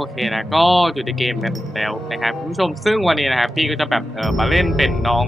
โอเคนะ ก็อยู่ในเกมกันแล้วนะครับคุณผู้ชมซึ่งวันนี้นะครับพี่ก็จะแบบเออมาเล่นเป็นน้อง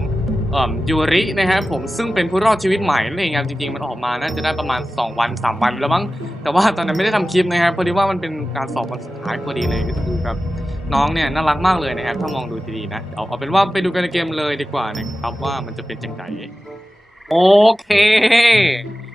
เอ่อยูรินะครับผมซึ่งเป็นผู้รอดชีวิตใหม่นั่นเองครับจริงๆมันออกมาน่าจะได้ประมาณ 2 วัน 3 วันแล้วมั้งแต่ว่าตอนนั้นไม่ได้ทำคลิปนะครับพอดีว่ามันเป็นการสอบวันสุดท้ายพอดีเลยก็คือแบบน้องเนี่ยน่ารักมากเลยนะครับถ้ามองดูดีๆนะเอาเอาเป็นว่าไปดูกันในเกมเลยดีกว่านะครับว่ามันจะเป็นจังไงโอเค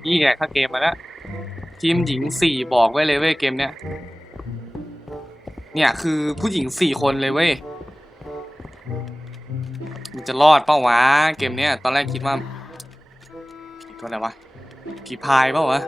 นี่ไงเข้าเกมมาแล้วทีมหญิงสี่บอกไว้เลยเว้ยเกมเนี้ย เนี่ยคือผู้หญิงสี่คนเลยเว้ยมันจะรอดเป้าวะเกมเนี้ยตอนแรกคิดว่าตัวอะไรวะผีพายเปล่าวะ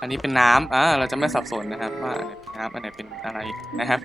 อันนี้เป็นน้ำอ่าเราจะไม่สับสนนะครับ ว่าอันไหนเป็นน้ำอันไหนเป็นอะไรนะครับ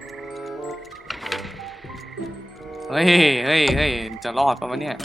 เฮ้ยเฮ้ยเฮ้ยจะรอดปะวะเนี่ย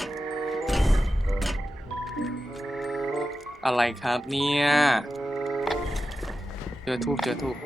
อะไรครับเนี่ย จอทูบเจอทูบ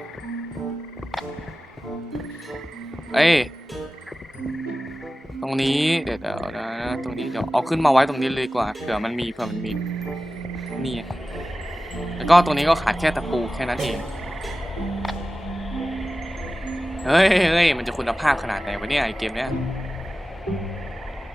เอ้ยตรงนี้เดี๋ยวเดี๋ยวนะตรงนี้เดี๋ยวเอาขึ้นมาไว้ตรงนี้เลยกว่าเผื่อมันมีเผื่อมันมีนี่แล้วก็ตรงนี้ก็ขาดแค่ตะปูแค่นั้นเองเฮ้ยเฮ้ยมันจะคุณภาพขนาดไหนวะเนี่ยไอเกมเนี้ย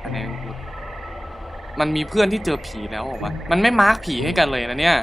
อันไหนมันมีเพื่อนที่เจอผีแล้วเหรอวะมันไม่มาร์กผีให้กันเลยนะเนี่ย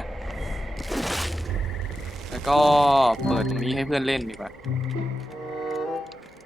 ก็เปิดตรงนี้ให้เพื่อนเล่นดีกว่า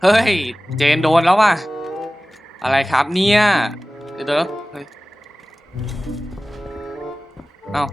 เฮ้ย เจนโดนแล้วว่ะ อะไรครับเนี่ย เดี๋ยวเฮ้ย เอ้า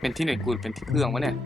เป็นที่ไหนกูเป็นที่เครื่องวะเนี่ย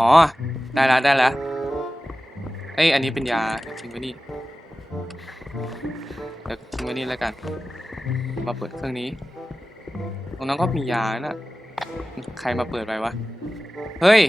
อ๋อ ได้แล้วได้แล้วเอ้ย อันนี้เป็นยาทิ้งไว้นี่เดี๋ยวทิ้งไว้นี่แล้วกัน มาเปิดเครื่องนี้ รงนั้นก็มียานะใครมาเปิดไปวะ เฮ้ย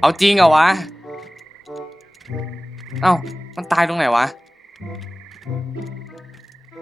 เอาจริงเหรอวะ เอ้า มันตายตรงไหนวะ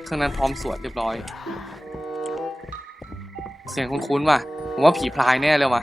เครื่องนั้นพร้อมสวดเรียบร้อย เสียงคุ้นๆว่ะ ผมว่าผีพลายแน่เลยวะ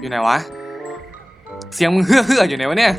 อยู่ไหนวะ เสียงมึงเฮือเฮือๆอยู่ไหนวะเนี่ย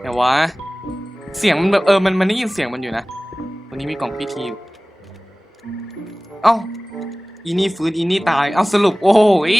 ไหนวะ เสียงมันแบบเออมันมันได้ยินเสียงมันอยู่นะวันนี้มีกล่องพิธีอยู่เอ้าอีนี่ฟื้นอีนี่ตาย เอาสรุป โอ้ย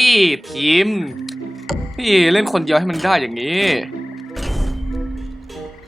ทีมพี่เล่นคนเดียวให้มันได้อย่างนี้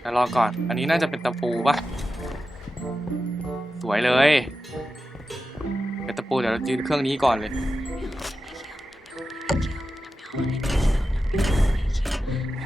แต่รอก่อน อันนี้น่าจะเป็นตะปูปะสวยเลย เป็นตะปูเดี๋ยวเรายืนเครื่องนี้ก่อนเลย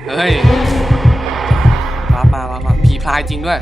เฮ้ย มามามาผีพลายจริงด้วย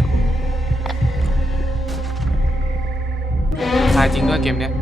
พลายจริงด้วยเกมเนี้ย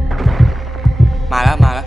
มาแล้วมาแล้ว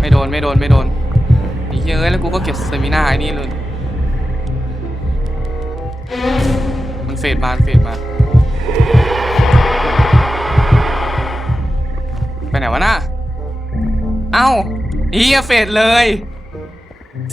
ไม่โดนไม่โดนไม่โดนไอ้เหี้ยเอ้ยแล้วกูก็เก็บสเตมิน่าไอ้นี่เลยมันเฟดมาเฟดมาไปไหนวะน่ะ เอ้าเฮียเฟดเลย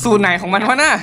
สูตรไหนของมันวะน่ะ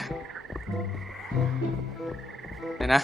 เดี๋ยวนะ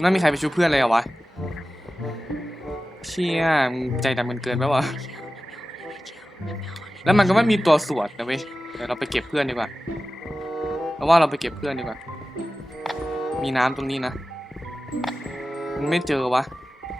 ไม่มีใครไปช่วยเพื่อนเลยเหรอวะ เชี่ยมึงใจดำกันเกินไปวะ แล้วมันก็ไม่มีตัวสวดนะเว้ยเดี๋ยวเราไปเก็บเพื่อนดีกว่าเราว่าเราไปเก็บเพื่อนดีกว่า มีน้ำตรงนี้นะมันไม่เจอวะ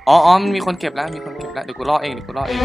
อ๋ออ๋อมันมีคนเก็บแล้ว มีคนเก็บแล้ว เดี๋ยวกูล่อเอง เดี๋ยวกูล่อเอง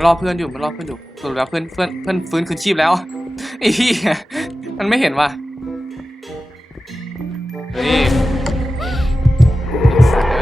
มันล่อเพื่อนอยู่มันล่อเพื่อนอยู่สรุปแล้วเพื่อนเพื่อนเพื่อนฟื้นคืนชีพแล้วไอ้เหี้ยมันไม่เห็นว่ะเฮ้ย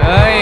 เฮ้ย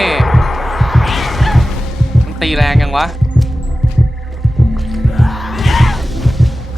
มันตีแรงยังวะ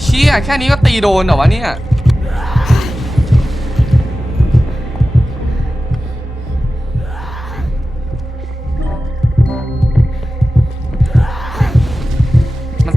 เชี่ยแค่นี้ก็ตีโดนเหรอวะเนี่ย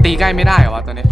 ตีใกล้ไม่ได้เหรอวะตัวนี้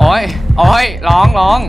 โอ้ยโอ้ยร้องร้อง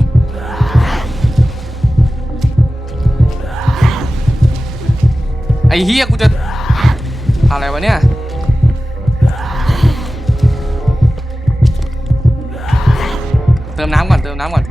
ไอ้เฮียกูจะอะไรวะเนี่ยเติมน้ำก่อนเติมน้ำก่อน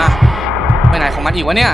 อะไหนของมันอีกวะเนี่ย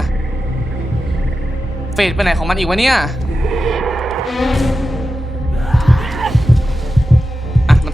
เฟดไปไหนของมันอีกวะเนี่ย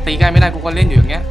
ตีใกล้ไม่ได้กูก็เล่นอยู่อย่างเงี้ย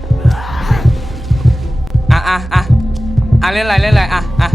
อะอะอะอะเล่นอะไรเล่นอะไรอะอะ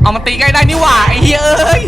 เอามันตีใกล้ได้นี่หว่าไอ้เหี้ยเอ้ย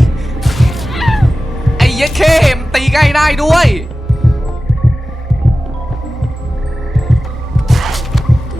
ไอ้เหี้ยเข้มตีใกล้ได้ด้วย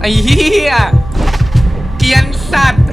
ไอ้เหี้ยเกียนสัตว์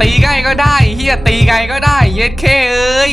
ตีใกล้ก็ได้เฮียตีไกลก็ได้ เย็ดเคเอ้ย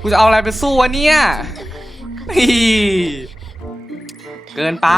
กูจะเอาอะไรไปสู้วะเนี่ย เกินไป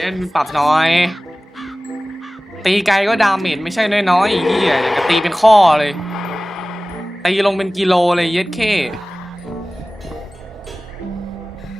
เอ็นปรับน่อย ตีไกลก็ดาเมจไม่ใช่น้อยๆเฮียอย่างกับตีเป็นข้อเลย ตีลงเป็นกิโลเลยเย็ดเค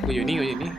กูอยู่นี่กูอยู่นี่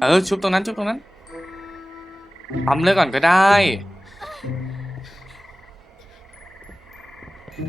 เออชุบตรงนั้นชุบตรงนั้นปั๊มเลือก่อนก็ได้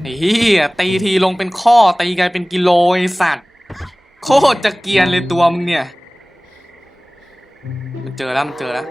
ไอ้เหี้ยตีทีลงเป็นข้อตีกลายเป็นกิโลไอสัตว์ โคตรจะเกรียนเลยตัวมึงเนี่ย มันเจอแล้วมันเจอแล้ว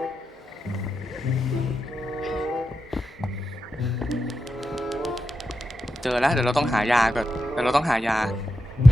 เจอแล้วเดี๋ยวเราต้องหายาก่อนเดี๋ยวเราต้องหายา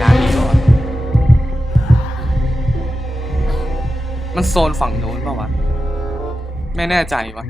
ยามีก่อนมันโซนฝั่งโน้นป่าวะ ไม่แน่ใจวะ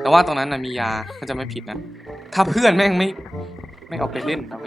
แต่ว่าตรงนั้นนะมียาก็จะไม่ผิดนะ ถ้าเพื่อนแม่งไม่ ไม่เอาไปเล่นเอาไป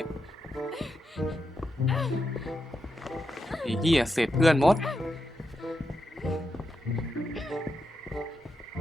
ไอ้เหี้ยเสร็จเพื่อนหมด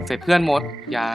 เสร็จเพื่อนหมดยา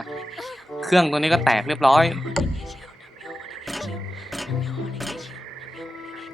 เครื่องตัวนี้ก็แตกเรียบร้อย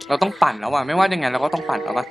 เราต้องปั่นแล้วว่ะ ไม่ว่ายังไงเราก็ต้องปั่นแล้วป่ะ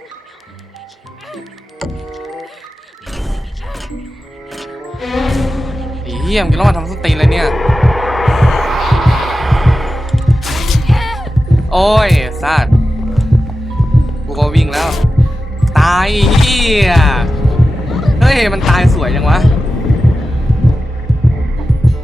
ไอ้เหี้ยมันจะต้องมาทำสตีนเลยเนี่ย โอ้ยสัตว์ กูก็วิ่งแล้ว ตายเฮียเฮ้ย มันตายสวยจังวะ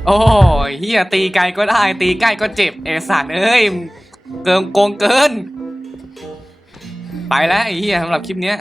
โอ้ยเฮียตีไกลก็ได้ ตีใกล้ก็เจ็บเอสันเอ้ย เกินโกงเกิน ไปแล้วไอ้เฮียสำหรับคลิปเนี้ย